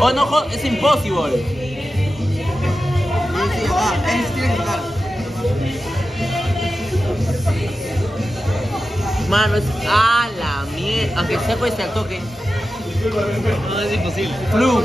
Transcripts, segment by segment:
Oh, no, es imposible. Tocar. Mano, es a la mierda. Aunque sea pues al toque. No, es imposible. Flu.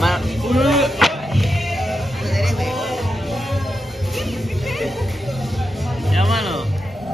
Mano. Ya, mano.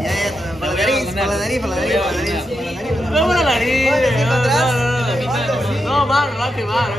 Ya, ya, por la nariz, por la nariz, por la nariz, por la nariz, por la nariz, No, No, no, no, no. No, mano, no a quemar.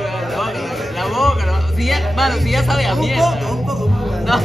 La boca, no. Si ya, mano, si ya sabe a Un mierda. poco, un poco, un poco. No. Así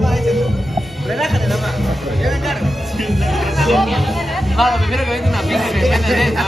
mano. Relájate la mano. Yo me encargo. Mano, prefiero que vende una pizza que vende de esa.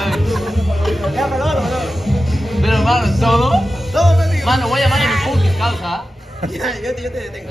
Ya, perdón, perdón. Pero, mano, ¿todo? Todo, me digo. Mano, voy a llamar a mi putis, causa. Yo te detengo.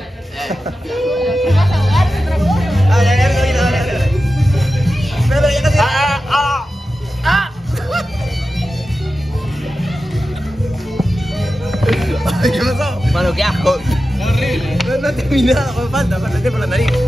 Mano, qué asco. Horrible. No, no terminado, me falta, falta por la nariz.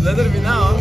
No he terminado.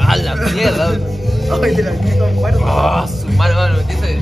A la mierda. Ay, te la quité con cuerpo. Ah, su mano, mano, dice.